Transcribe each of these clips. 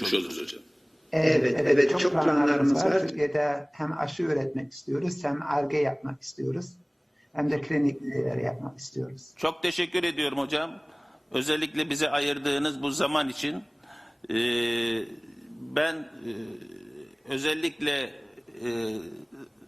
oluruz hocam. Evet, evet, çok planlarımız var. Türkiye'de hem aşı üretmek istiyoruz, hem ARGE yapmak istiyoruz, hem de klinikler yapmak istiyoruz. Çok teşekkür ediyorum hocam. Özellikle bize ayırdığınız bu zaman için. Ee, ben e, özellikle e,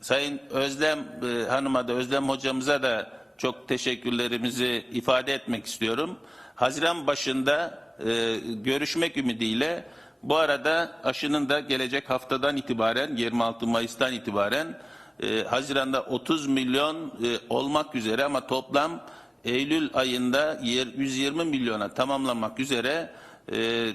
Sayın Özlem e, Hanım'a da Özlem hocamıza da çok teşekkürlerimizi ifade etmek istiyorum. Haziran başında e, görüşmek ümidiyle bu arada aşının da gelecek haftadan itibaren 26 Mayıs'tan itibaren e, Haziran'da 30 milyon e, olmak üzere ama toplam Eylül ayında yer- 120 milyona tamamlanmak üzere e,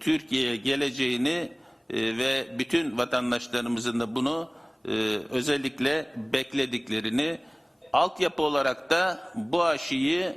Türkiye'ye geleceğini e, ve bütün vatandaşlarımızın da bunu e, özellikle beklediklerini altyapı olarak da bu aşıyı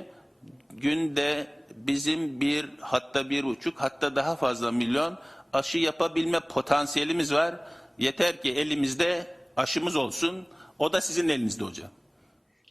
günde bizim bir hatta bir buçuk hatta daha fazla milyon aşı yapabilme potansiyelimiz var. Yeter ki elimizde aşımız olsun. O da sizin elinizde hocam.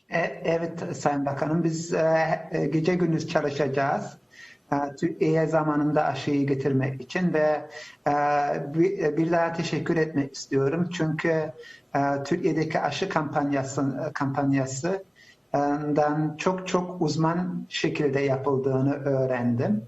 E, Evet Sayın Bakanım, biz e, e, gece gündüz çalışacağız. Türkiye'ye zamanında aşıyı getirmek için ve bir, daha teşekkür etmek istiyorum. Çünkü Türkiye'deki aşı kampanyası kampanyası dan çok çok uzman şekilde yapıldığını öğrendim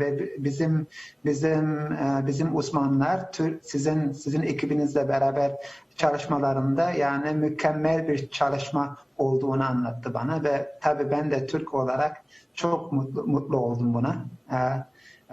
ve bi- bizim bizim bizim uzmanlar sizin sizin ekibinizle beraber çalışmalarında yani mükemmel bir çalışma olduğunu anlattı bana ve tabii ben de Türk olarak çok mutlu mutlu oldum buna.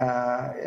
E,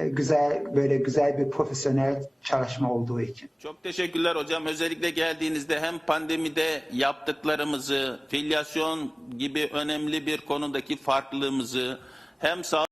e, güzel böyle güzel bir profesyonel çalışma olduğu için. Çok teşekkürler hocam. Özellikle geldiğinizde hem pandemide yaptıklarımızı, filyasyon gibi önemli bir konudaki farklılığımızı hem sağ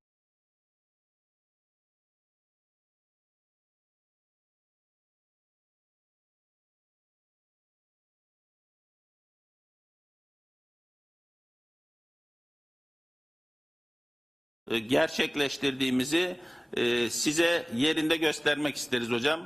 gerçekleştirdiğimizi e, size yerinde göstermek isteriz hocam.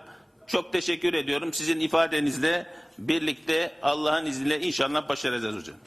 Çok teşekkür ediyorum. Sizin ifadenizle birlikte Allah'ın izniyle inşallah başaracağız hocam.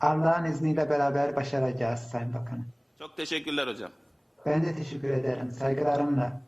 Allah'ın izniyle beraber başaracağız Sayın Bakanım. Çok teşekkürler hocam. Ben de teşekkür ederim. Saygılarımla.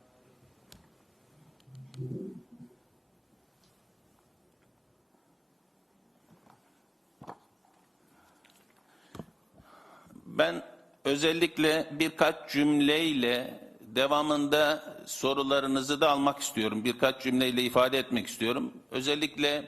Ben özellikle birkaç cümleyle devamında sorularınızı da almak istiyorum. Birkaç cümleyle ifade etmek istiyorum. Özellikle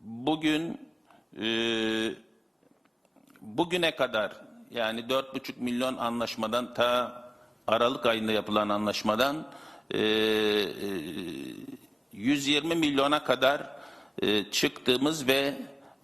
bugün e, bugüne kadar yani 4,5 milyon anlaşmadan ta Aralık ayında yapılan anlaşmadan e, e, 120 milyona kadar e, çıktığımız ve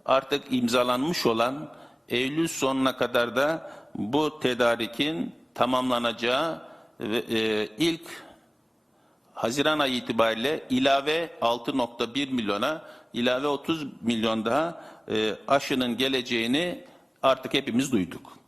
artık imzalanmış olan Eylül sonuna kadar da bu tedarikin tamamlanacağı ve e, ilk Haziran ayı itibariyle ilave 6.1 milyona ilave 30 milyon daha e, aşının geleceğini artık hepimiz duyduk.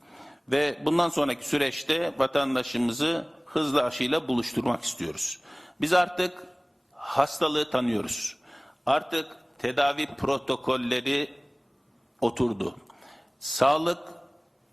Ve bundan sonraki süreçte vatandaşımızı hızlı aşıyla buluşturmak istiyoruz. Biz artık hastalığı tanıyoruz. Artık tedavi protokolleri oturdu. Sağlık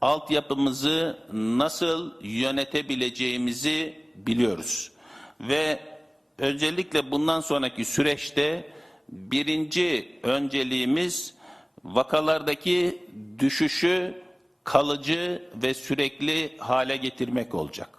altyapımızı nasıl yönetebileceğimizi biliyoruz. Ve özellikle bundan sonraki süreçte birinci önceliğimiz vakalardaki düşüşü kalıcı ve sürekli hale getirmek olacak.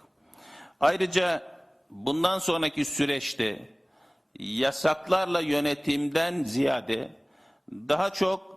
Ayrıca bundan sonraki süreçte yasaklarla yönetimden ziyade daha çok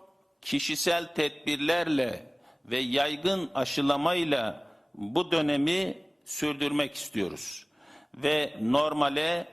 kişisel tedbirlerle ve yaygın aşılamayla bu dönemi sürdürmek istiyoruz. Ve normale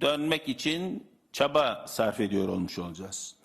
dönmek için çaba sarf ediyor olmuş olacağız.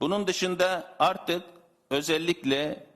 Bunun dışında artık özellikle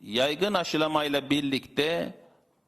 yaygın aşılamayla birlikte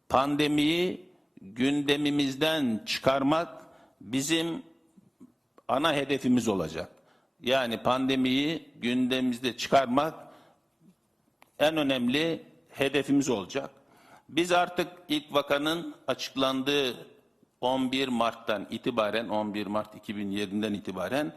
pandemiyi gündemimizden çıkarmak bizim ana hedefimiz olacak. Yani pandemiyi gündemimizde çıkarmak en önemli hedefimiz olacak. Biz artık ilk vakanın açıklandığı 11 Mart'tan itibaren 11 Mart 2007'den itibaren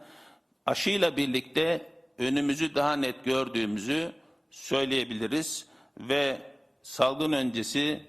aşıyla birlikte önümüzü daha net gördüğümüzü söyleyebiliriz ve salgın öncesi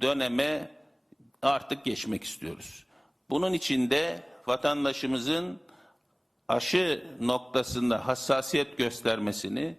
döneme artık geçmek istiyoruz. Bunun için de vatandaşımızın aşı noktasında hassasiyet göstermesini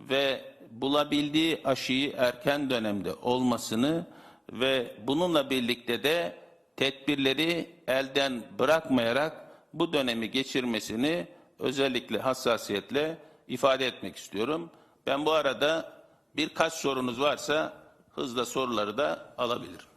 ve bulabildiği aşıyı erken dönemde olmasını ve bununla birlikte de tedbirleri elden bırakmayarak bu dönemi geçirmesini özellikle hassasiyetle ifade etmek istiyorum. Ben bu arada birkaç sorunuz varsa hızla soruları da alabilirim.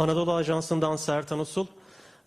Anadolu Ajansı'ndan Sertan Usul.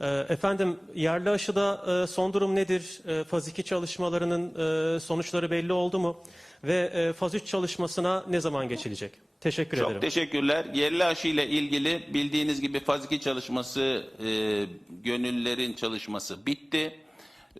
Ee, Efendim yerli aşıda e, son durum nedir? E, Faz 2 çalışmalarının e, sonuçları belli oldu mu? Ve Faz 3 çalışmasına ne zaman geçilecek? Teşekkür Çok ederim. teşekkürler. Yerli aşı ile ilgili bildiğiniz gibi faz 2 çalışması, e, gönüllülerin çalışması bitti.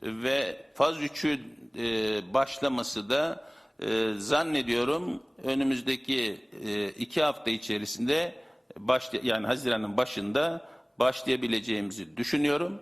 Ve faz 3'ün e, başlaması da e, zannediyorum önümüzdeki e, iki hafta içerisinde başla, yani Haziran'ın başında başlayabileceğimizi düşünüyorum.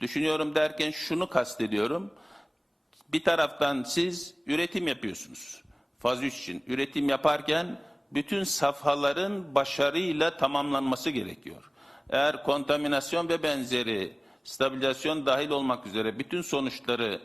Düşünüyorum derken şunu kastediyorum. Bir taraftan siz üretim yapıyorsunuz. Faz 3 için. Üretim yaparken bütün safhaların başarıyla tamamlanması gerekiyor. Eğer kontaminasyon ve benzeri stabilizasyon dahil olmak üzere bütün sonuçları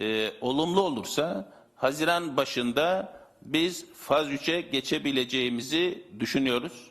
e, olumlu olursa Haziran başında biz faz 3'e geçebileceğimizi düşünüyoruz.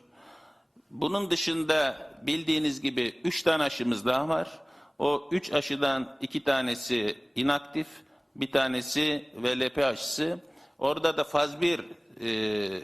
Bunun dışında bildiğiniz gibi üç tane aşımız daha var. O üç aşıdan iki tanesi inaktif, bir tanesi VLP aşısı. Orada da faz 1 e,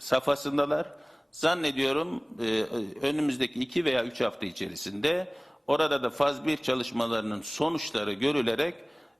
safhasındalar. Zannediyorum e, önümüzdeki iki veya üç hafta içerisinde orada da faz 1 çalışmalarının sonuçları görülerek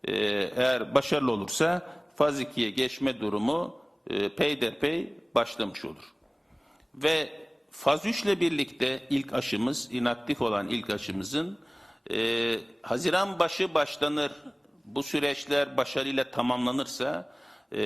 e, eğer başarılı olursa faz 2'ye geçme durumu e, peyderpey başlamış olur. Ve faz 3 ile birlikte ilk aşımız, inaktif olan ilk aşımızın e, Haziran başı başlanır. Bu süreçler başarıyla tamamlanırsa e,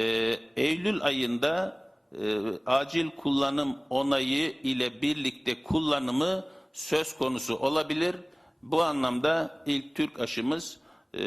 Eylül ayında e, acil kullanım onayı ile birlikte kullanımı söz konusu olabilir. Bu anlamda ilk Türk aşımız e,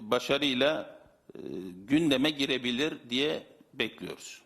başarıyla e, gündeme girebilir diye bekliyoruz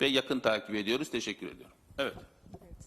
ve yakın takip ediyoruz. Teşekkür ediyorum. Evet.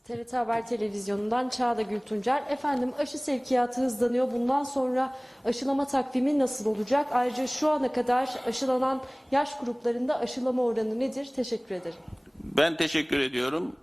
TRT Haber Televizyonu'ndan Çağla Gültuncer. Efendim aşı sevkiyatı hızlanıyor. Bundan sonra aşılama takvimi nasıl olacak? Ayrıca şu ana kadar aşılanan yaş gruplarında aşılama oranı nedir? Teşekkür ederim. Ben teşekkür ediyorum.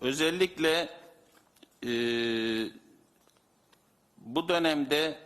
Özellikle e, bu dönemde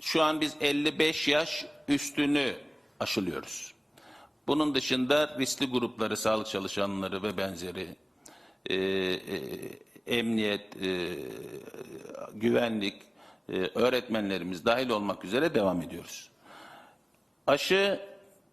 şu an biz 55 yaş üstünü aşılıyoruz. Bunun dışında riskli grupları, sağlık çalışanları ve benzeri, e, e, emniyet, e, güvenlik, e, öğretmenlerimiz dahil olmak üzere devam ediyoruz. Aşı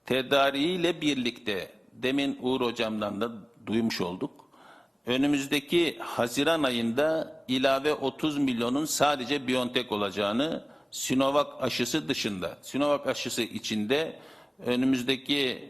tedariğiyle birlikte demin Uğur Hocam'dan da duymuş olduk. Önümüzdeki Haziran ayında ilave 30 milyonun sadece Biontech olacağını Sinovac aşısı dışında, Sinovac aşısı içinde önümüzdeki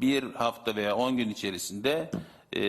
bir hafta veya 10 gün içerisinde e,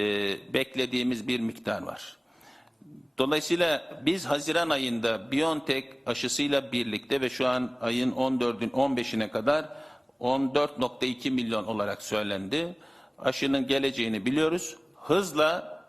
beklediğimiz bir miktar var. Dolayısıyla biz Haziran ayında BioNTech aşısıyla birlikte ve şu an ayın 14'ün 15'ine kadar 14.2 milyon olarak söylendi. Aşının geleceğini biliyoruz. Hızla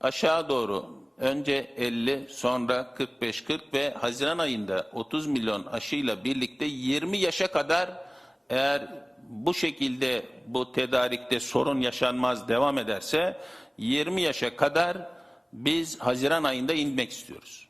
aşağı doğru önce 50 sonra 45-40 ve Haziran ayında 30 milyon aşıyla birlikte 20 yaşa kadar eğer bu şekilde bu tedarikte sorun yaşanmaz devam ederse 20 yaşa kadar biz Haziran ayında inmek istiyoruz.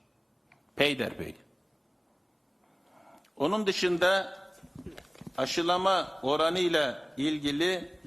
Peyderpey. Onun dışında aşılama oranıyla ilgili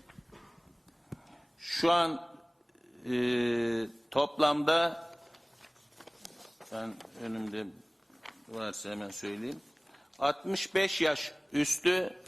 şu an e, toplamda ben önümde varsa hemen söyleyeyim. 65 yaş üstü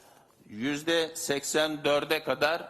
yüzde 84'e kadar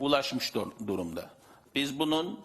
ulaşmış dur- durumda. Biz bunun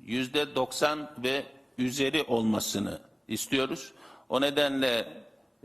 yüzde 90 ve üzeri olmasını istiyoruz. O nedenle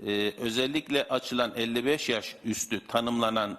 e, özellikle açılan 55 yaş üstü tanımlanan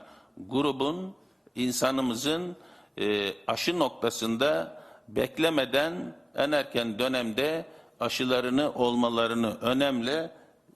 grubun insanımızın e, aşı noktasında beklemeden en erken dönemde aşılarını olmalarını önemli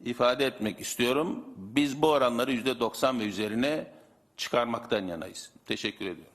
ifade etmek istiyorum. Biz bu oranları yüzde 90 ve üzerine çıkarmaktan yanayız. Teşekkür ediyorum.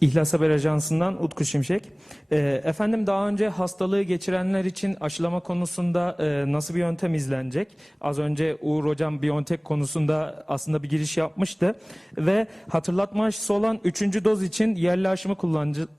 İhlas Haber Ajansı'ndan Utku Şimşek. Ee, efendim daha önce hastalığı geçirenler için aşılama konusunda e, nasıl bir yöntem izlenecek? Az önce Uğur Hocam Biontech konusunda aslında bir giriş yapmıştı. Ve hatırlatma aşısı olan 3. doz için yerli aşımı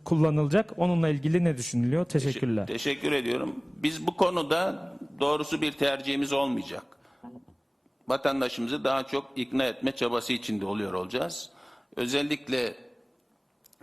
kullanılacak. Onunla ilgili ne düşünülüyor? Teşekkürler. Teşekkür ediyorum. Biz bu konuda doğrusu bir tercihimiz olmayacak. Vatandaşımızı daha çok ikna etme çabası içinde oluyor olacağız. Özellikle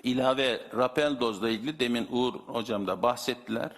ilave rapel dozla ilgili demin Uğur hocam da bahsettiler.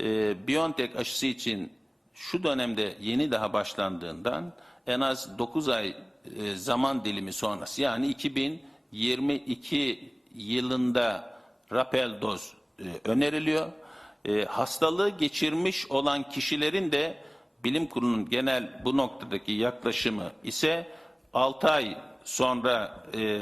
Ee, BioNTech aşısı için şu dönemde yeni daha başlandığından en az 9 ay e, zaman dilimi sonrası yani 2022 yılında rapel doz e, öneriliyor. E, hastalığı geçirmiş olan kişilerin de bilim kurulunun genel bu noktadaki yaklaşımı ise 6 ay sonra e,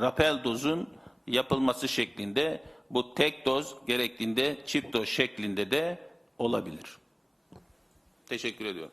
rapel dozun yapılması şeklinde bu tek doz gerektiğinde çift doz şeklinde de olabilir. Teşekkür ediyorum.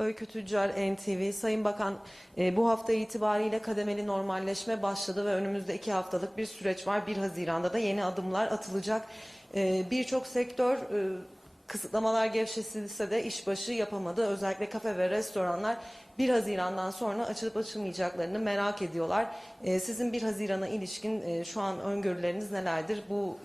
Öykü Tüccar NTV, Sayın Bakan e, bu hafta itibariyle kademeli normalleşme başladı ve önümüzde iki haftalık bir süreç var. 1 Haziran'da da yeni adımlar atılacak. E, Birçok sektör e, kısıtlamalar gevşetilse de işbaşı yapamadı. Özellikle kafe ve restoranlar 1 Haziran'dan sonra açılıp açılmayacaklarını merak ediyorlar. E, Sizin 1 Haziran'a ilişkin e, şu an öngörüleriniz nelerdir? Bu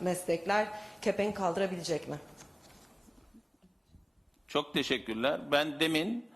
meslekler kepenk kaldırabilecek mi? Çok teşekkürler. Ben demin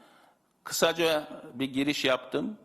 kısaca bir giriş yaptım.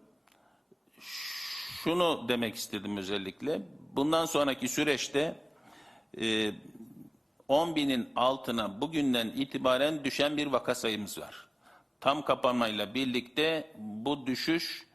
Şunu demek istedim özellikle. Bundan sonraki süreçte e, 10 binin altına bugünden itibaren düşen bir vaka sayımız var. Tam kapanmayla birlikte bu düşüş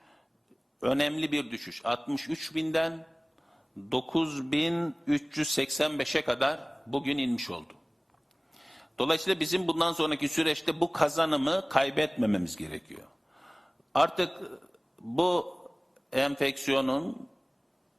önemli bir düşüş. 63 binden 9385'e kadar bugün inmiş oldu. Dolayısıyla bizim bundan sonraki süreçte bu kazanımı kaybetmememiz gerekiyor. Artık bu enfeksiyonun,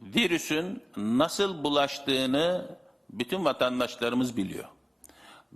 virüsün nasıl bulaştığını bütün vatandaşlarımız biliyor.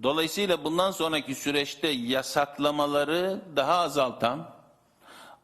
Dolayısıyla bundan sonraki süreçte yasaklamaları daha azaltan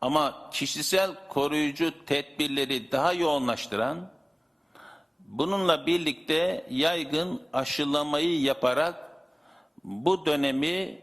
ama kişisel koruyucu tedbirleri daha yoğunlaştıran, bununla birlikte yaygın aşılamayı yaparak bu dönemi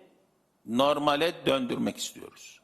normale döndürmek istiyoruz.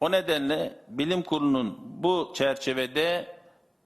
O nedenle bilim kurulunun bu çerçevede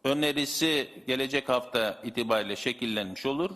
önerisi gelecek hafta itibariyle şekillenmiş olur.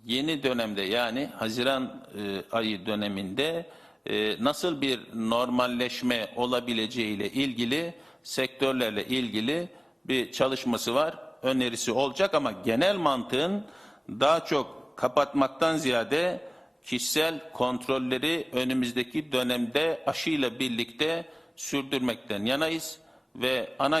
Yeni dönemde yani Haziran e, ayı döneminde e, nasıl bir normalleşme olabileceği ile ilgili sektörlerle ilgili bir çalışması var. Önerisi olacak ama genel mantığın daha çok kapatmaktan ziyade kişisel kontrolleri önümüzdeki dönemde aşıyla birlikte sürdürmekten yanayız ve ana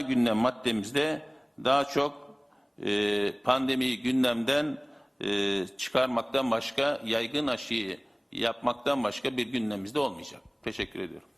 gündem maddemizde daha çok e, pandemiyi gündemden e, çıkarmaktan başka yaygın aşıyı yapmaktan başka bir gündemimizde olmayacak. Teşekkür ediyorum.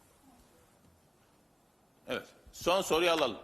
Evet. Son soruyu alalım.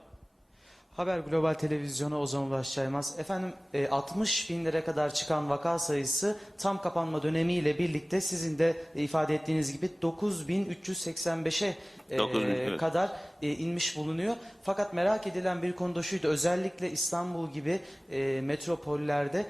Haber Global Televizyonu Ozan Ulaş Çaymaz. Efendim e, 60 binlere kadar çıkan vaka sayısı tam kapanma dönemiyle birlikte sizin de ifade ettiğiniz gibi 9385'e e, 9000, evet. kadar e, inmiş bulunuyor. Fakat merak edilen bir konu da şuydu. Özellikle İstanbul gibi e, metropollerde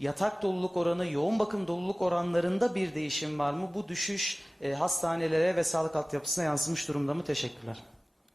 yatak doluluk oranı, yoğun bakım doluluk oranlarında bir değişim var mı? Bu düşüş e, hastanelere ve sağlık altyapısına yansımış durumda mı? Teşekkürler.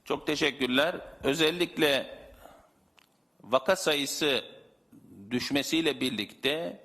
Çok teşekkürler. Özellikle vaka sayısı düşmesiyle birlikte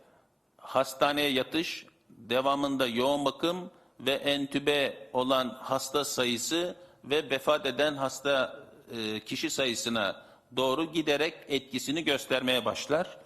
hastaneye yatış, devamında yoğun bakım ve entübe olan hasta sayısı ve vefat eden hasta e, kişi sayısına doğru giderek etkisini göstermeye başlar.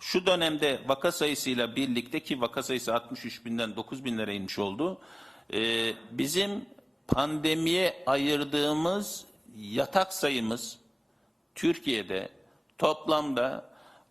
Şu dönemde vaka sayısıyla birlikte ki vaka sayısı 63 binden 9 binlere inmiş oldu. e, bizim pandemiye ayırdığımız yatak sayımız Türkiye'de toplamda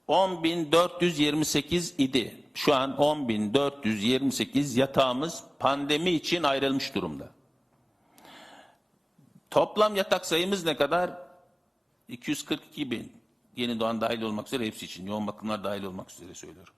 10.428 idi. Şu an 10.428 yatağımız pandemi için ayrılmış durumda. Toplam yatak sayımız ne kadar? 242 bin. Yeni doğan dahil olmak üzere hepsi için. Yoğun bakımlar dahil olmak üzere söylüyorum.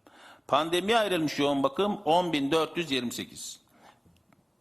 Pandemiye ayrılmış yoğun bakım 10.428.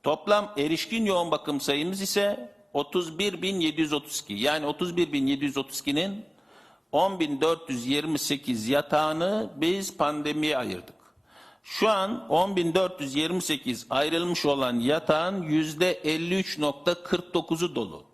Toplam erişkin yoğun bakım sayımız ise 31.732 yani 31.732'nin 10.428 yatağını biz pandemiye ayırdık. Şu an 10.428 ayrılmış olan yatağın %53.49'u dolu.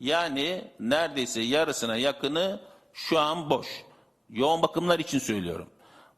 Yani neredeyse yarısına yakını şu an boş. Yoğun bakımlar için söylüyorum.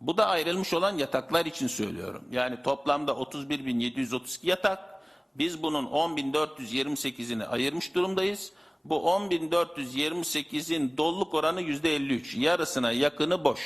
Bu da ayrılmış olan yataklar için söylüyorum. Yani toplamda 31.732 yatak. Biz bunun 10.428'ini ayırmış durumdayız. Bu 10.428'in doluluk oranı %53. Yarısına yakını boş.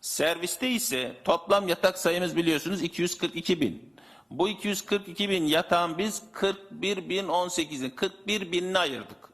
Serviste ise toplam yatak sayımız biliyorsunuz 242 bin. Bu 242 bin yatağın biz 41 bin 18'in 41 binini ayırdık.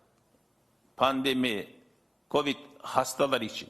Pandemi, Covid hastalar için.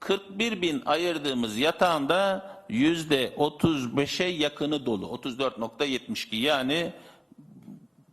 41 bin ayırdığımız yatağında yüzde 35'e yakını dolu. 34.72 yani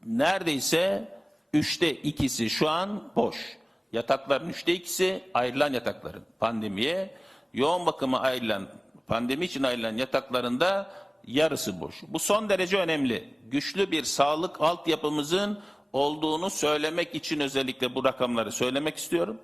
neredeyse üçte ikisi şu an boş. Yatakların üçte ikisi ayrılan yatakların pandemiye, yoğun bakıma ayrılan, pandemi için ayrılan yataklarında yarısı boş. Bu son derece önemli. Güçlü bir sağlık altyapımızın olduğunu söylemek için özellikle bu rakamları söylemek istiyorum.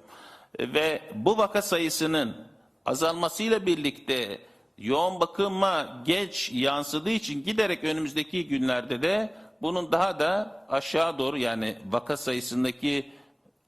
Ve bu vaka sayısının azalmasıyla birlikte yoğun bakıma geç yansıdığı için giderek önümüzdeki günlerde de bunun daha da aşağı doğru yani vaka sayısındaki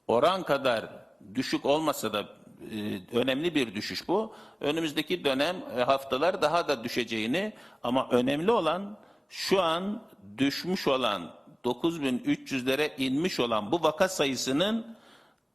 oran kadar düşük olmasa da e, önemli bir düşüş bu. Önümüzdeki dönem e, haftalar daha da düşeceğini ama önemli olan şu an düşmüş olan 9300'lere inmiş olan bu vaka sayısının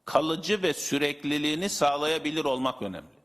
kalıcı ve sürekliliğini sağlayabilir olmak önemli.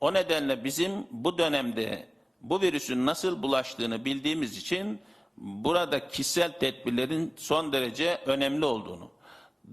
O nedenle bizim bu dönemde bu virüsün nasıl bulaştığını bildiğimiz için burada kişisel tedbirlerin son derece önemli olduğunu.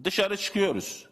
Dışarı çıkıyoruz.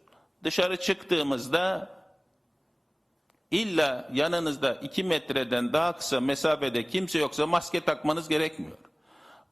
Dışarı çıktığımızda illa yanınızda iki metreden daha kısa mesafede kimse yoksa maske takmanız gerekmiyor.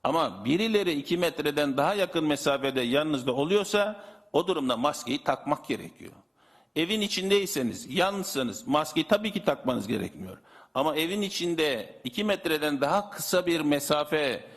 Ama birileri iki metreden daha yakın mesafede yanınızda oluyorsa o durumda maskeyi takmak gerekiyor. Evin içindeyseniz, yalnızsanız maskeyi tabii ki takmanız gerekmiyor. Ama evin içinde iki metreden daha kısa bir mesafe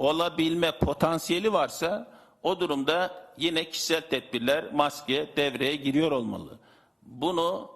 olabilme potansiyeli varsa o durumda yine kişisel tedbirler, maske devreye giriyor olmalı. Bunu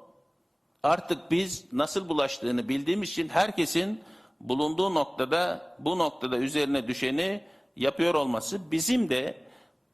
artık biz nasıl bulaştığını bildiğimiz için herkesin bulunduğu noktada bu noktada üzerine düşeni yapıyor olması bizim de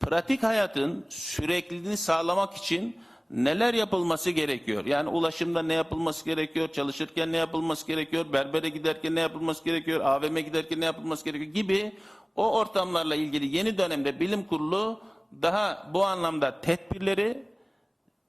pratik hayatın sürekliliğini sağlamak için neler yapılması gerekiyor? Yani ulaşımda ne yapılması gerekiyor? Çalışırken ne yapılması gerekiyor? Berbere giderken ne yapılması gerekiyor? AVM'e giderken ne yapılması gerekiyor? Gibi o ortamlarla ilgili yeni dönemde bilim kurulu daha bu anlamda tedbirleri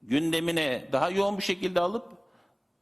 gündemine daha yoğun bir şekilde alıp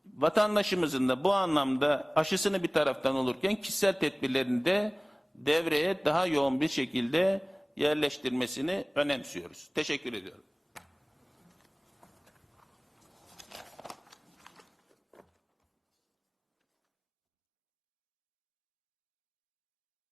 vatandaşımızın da bu anlamda aşısını bir taraftan olurken kişisel tedbirlerini de devreye daha yoğun bir şekilde yerleştirmesini önemsiyoruz. Teşekkür ediyorum.